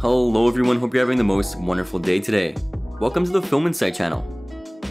Hello everyone, hope you're having the most wonderful day today. Welcome to the Film Insight channel.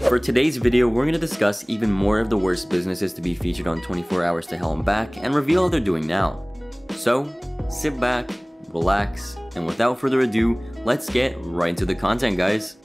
For today's video, we're going to discuss even more of the worst businesses to be featured on 24 Hours to Hell and Back and reveal how they're doing now. So, sit back, relax, and without further ado, let's get right into the content guys.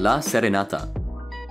La Serenata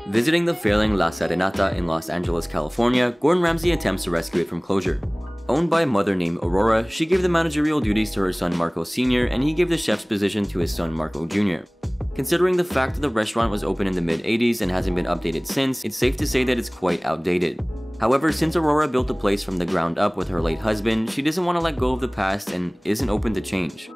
Visiting the failing La Serenata in Los Angeles, California, Gordon Ramsay attempts to rescue it from closure. Owned by a mother named Aurora, she gave the managerial duties to her son Marco Sr. and he gave the chef's position to his son Marco Jr. Considering the fact that the restaurant was open in the mid 80s and hasn't been updated since, it's safe to say that it's quite outdated. However, since Aurora built the place from the ground up with her late husband, she doesn't want to let go of the past and isn't open to change.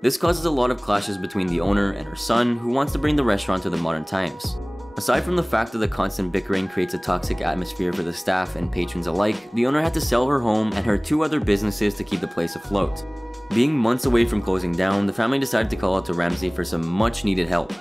This causes a lot of clashes between the owner and her son, who wants to bring the restaurant to the modern times. Aside from the fact that the constant bickering creates a toxic atmosphere for the staff and patrons alike, the owner had to sell her home and her two other businesses to keep the place afloat. Being months away from closing down, the family decided to call out to Ramsay for some much needed help.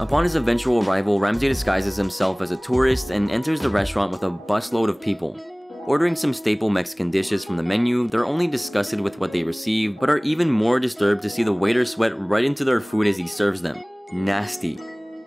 Upon his eventual arrival, Ramsay disguises himself as a tourist and enters the restaurant with a busload of people. Ordering some staple Mexican dishes from the menu, they're only disgusted with what they receive, but are even more disturbed to see the waiter sweat right into their food as he serves them. Nasty.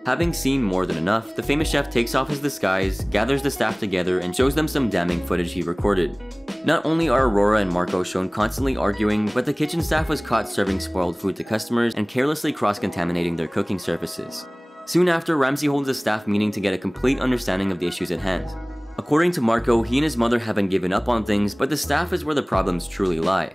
Having seen more than enough, the famous chef takes off his disguise, gathers the staff together, and shows them some damning footage he recorded. Not only are Aurora and Marco shown constantly arguing, but the kitchen staff was caught serving spoiled food to customers and carelessly cross-contaminating their cooking surfaces. Soon after, Ramsay holds a staff meeting to get a complete understanding of the issues at hand. According to Marco, he and his mother haven't given up on things, but the staff is where the problems truly lie.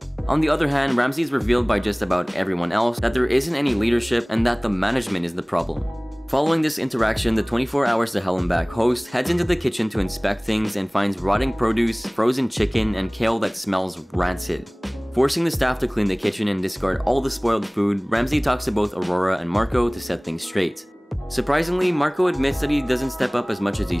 On the other hand, Ramsay is revealed by just about everyone else that there isn't any leadership and that the management is the problem. Following this interaction, the 24 Hours to Hell and Back host heads into the kitchen to inspect things and finds rotting produce, frozen chicken, and kale that smells rancid. Forcing the staff to clean the kitchen and discard all the spoiled food, Ramsay talks to both Aurora and Marco to set things straight. Surprisingly, Marco admits that he doesn't step up as much as he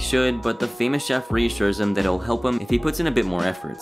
should, but the famous chef reassures him that it'll help him if he puts in a bit more effort.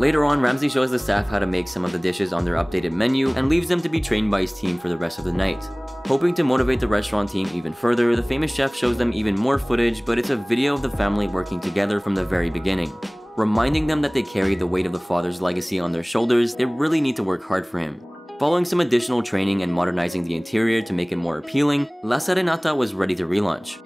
Later on, Ramsay shows the staff how to make some of the dishes on their updated menu and leaves them to be trained by his team for the rest of the night. Hoping to motivate the restaurant team even further, the famous chef shows them even more footage, but it's a video of the family working together from the very beginning. Reminding them that they carry the weight of the father's legacy on their shoulders, they really need to work hard for him. Following some additional training and modernizing the interior to make it more appealing, La Serenata was ready to relaunch.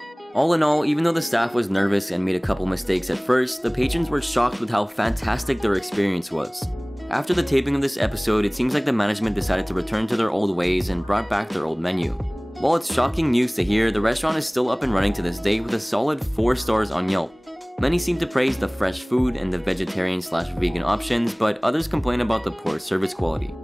All in all, even though the staff was nervous and made a couple mistakes at first, the patrons were shocked with how fantastic their experience was. After the taping of this episode, it seems like the management decided to return to their old ways and brought back their old menu. While it's shocking news to hear, the restaurant is still up and running to this day with a solid 4 stars on Yelp. Many seem to praise the fresh food and the vegetarian slash vegan options, but others complain about the poor service quality.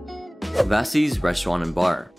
Vasi's Restaurant and Bar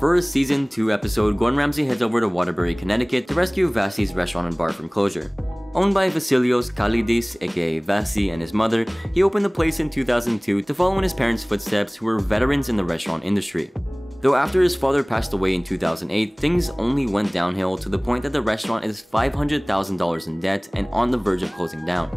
For a season 2 episode, Gordon Ramsay heads over to Waterbury, Connecticut to rescue Vasi's Restaurant and Bar from closure. Owned by Vasilios Kalidis, aka Vasi, and his mother, he opened the place in 2002 to follow in his parents' footsteps who were veterans in the restaurant industry. Though after his father passed away in 2008, things only went downhill to the point that the restaurant is $500,000 in debt and on the verge of closing down.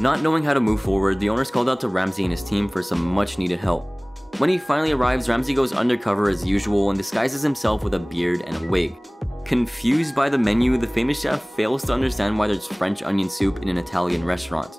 Not knowing how to move forward, the owners called out to Ramsay and his team for some much needed help. When he finally arrives, Ramsay goes undercover as usual and disguises himself with a beard and a wig. Confused by the menu, the famous chef fails to understand why there's French onion soup in an Italian restaurant.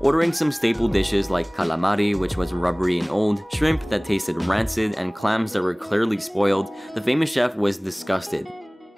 Ordering some staple dishes like calamari, which was rubbery and old, shrimp that tasted rancid, and clams that were clearly spoiled, the famous chef was disgusted.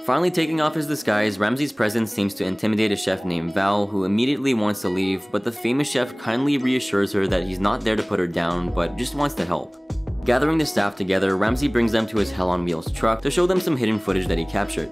Finally taking off his disguise, Ramsay's presence seems to intimidate a chef named Val, who immediately wants to leave, but the famous chef kindly reassures her that he's not there to put her down, but just wants to help. Gathering the staff together, Ramsay brings them to his Hell on Wheels truck to show them some hidden footage that he captured.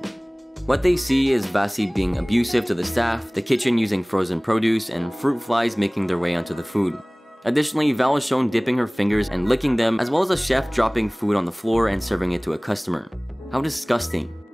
What they see is Vasi being abusive to the staff, the kitchen using frozen produce, and fruit flies making their way onto the food. Additionally, Val is shown dipping her fingers and licking them, as well as a chef dropping food on the floor and serving it to a customer. How disgusting.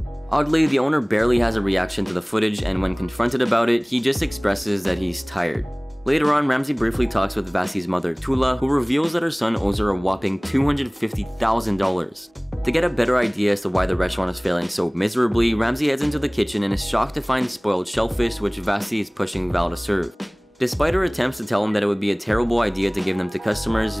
Oddly, the owner barely has a reaction to the footage and when confronted about it, he just expresses that he's tired. Later on, Ramsay briefly talks with Vasi's mother, Tula, who reveals that her son owes her a whopping $250,000. To get a better idea as to why the restaurant is failing so miserably, Ramsay heads into the kitchen and is shocked to find spoiled shellfish which Vasi is pushing Val to serve. Despite her attempts to tell him that it would be a terrible idea to give them to customers,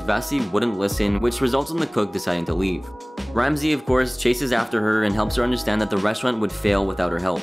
Vasi wouldn't listen, which results in the cook deciding to leave. Ramsay, of course, chases after her and helps her understand that the restaurant would fail without her help.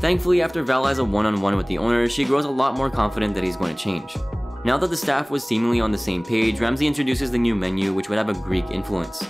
Thankfully, after Val has a one-on-one -on -one with the owner, she grows a lot more confident that he's going to change. Now that the staff was seemingly on the same page, Ramsay introduces the new menu which would have a Greek influence.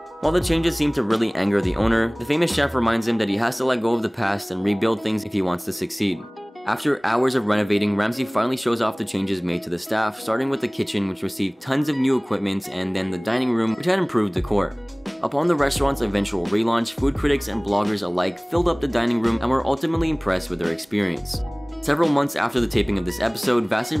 While the changes seem to really anger the owner, the famous chef reminds him that he has to let go of the past and rebuild things if he wants to succeed. After hours of renovating, Ramsay finally shows off the changes made to the staff, starting with the kitchen which received tons of new equipment and then the dining room which had improved decor. Upon the restaurant's eventual relaunch, food critics and bloggers alike filled up the dining room and were ultimately impressed with their experience. Several months after the taping of this episode, Vasi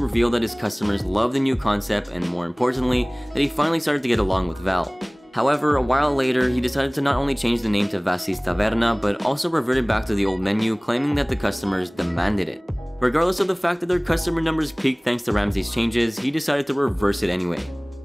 revealed that his customers love the new concept and more importantly, that he finally started to get along with Val. However, a while later, he decided to not only change the name to Vasi's Taverna, but also reverted back to the old menu, claiming that the customers demanded it. Regardless of the fact that their customer numbers peaked thanks to Ramsay's changes, he decided to reverse it anyway.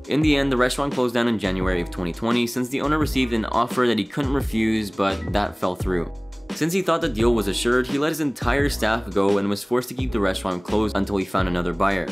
In the end, the restaurant closed down in January of 2020 since the owner received an offer that he couldn't refuse, but that fell through. Since he thought the deal was assured, he let his entire staff go and was forced to keep the restaurant closed until he found another buyer.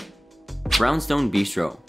Brownstone Bistro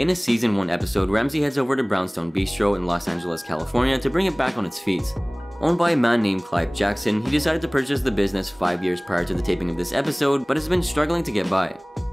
in a season 1 episode, Ramsay heads over to Brownstone Bistro in Los Angeles, California to bring it back on its feet. Owned by a man named Clive Jackson, he decided to purchase the business 5 years prior to the taping of this episode, but has been struggling to get by.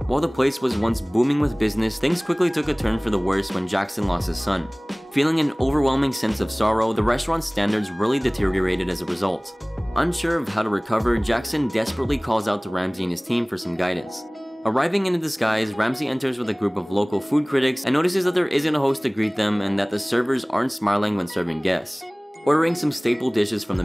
While the place was once booming with business, things quickly took a turn for the worse when Jackson lost his son. Feeling an overwhelming sense of sorrow, the restaurant's standards really deteriorated as a result. Unsure of how to recover, Jackson desperately calls out to Ramsay and his team for some guidance. Arriving in disguise, Ramsay enters with a group of local food critics and notices that there isn't a host to greet them and that the servers aren't smiling when serving guests. Ordering some staple dishes from the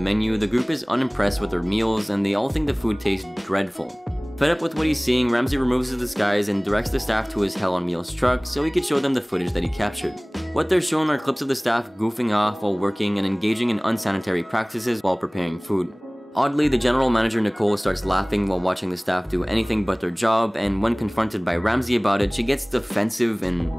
menu, the group is unimpressed with their meals and they all think the food tastes dreadful. Fed up with what he's seeing, Ramsay removes his disguise and directs the staff to his Hell on Wheels truck so he could show them the footage that he captured. What they're shown are clips of the staff goofing off while working and engaging in unsanitary practices while preparing food. Oddly, the general manager Nicole starts laughing while watching the staff do anything but their job, and when confronted by Ramsay about it, she gets defensive and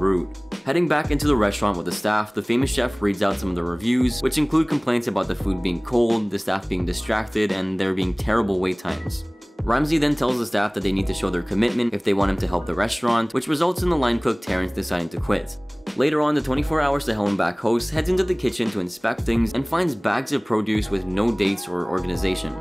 rude. Heading back into the restaurant with the staff, the famous chef reads out some of the reviews, which include complaints about the food being cold, the staff being distracted, and there being terrible wait times. Ramsay then tells the staff that they need to show their commitment if they want him to help the restaurant, which results in the line cook Terrence deciding to quit. Later on, the 24 Hours to Hell and Back host heads into the kitchen to inspect things and finds bags of produce with no dates or organization.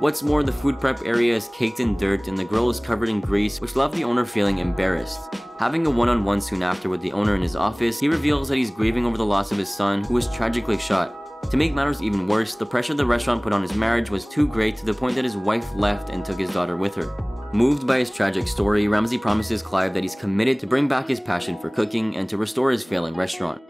What's more, the food prep area is caked in dirt and the grill is covered in grease, which left the owner feeling embarrassed. Having a one-on-one -on -one soon after with the owner in his office, he reveals that he's grieving over the loss of his son, who was tragically shot. To make matters even worse, the pressure the restaurant put on his marriage was too great to the point that his wife left and took his daughter with her. Moved by his tragic story, Ramsay promises Clive that he's committed to bring back his passion for cooking and to restore his failing restaurant.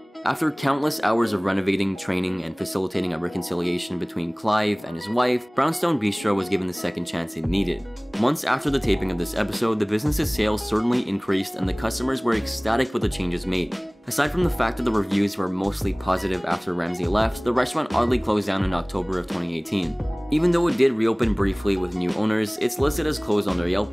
After countless hours of renovating, training, and facilitating a reconciliation between Clive and his wife, Brownstone Bistro was given the second chance it needed. Months after the taping of this episode, the business's sales certainly increased and the customers were ecstatic with the changes made. Aside from the fact that the reviews were mostly positive after Ramsay left, the restaurant oddly closed down in October of 2018. Even though it did reopen briefly with new owners, it's listed as closed on their Yelp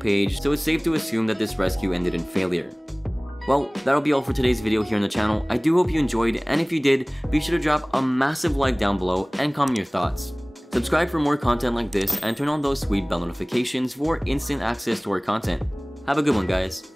page, so it's safe to assume that this rescue ended in failure. Well, that'll be all for today's video here on the channel. I do hope you enjoyed, and if you did, be sure to drop a massive like down below and comment your thoughts. Subscribe for more content like this and turn on those sweet bell notifications for instant access to our content. Have a good one guys.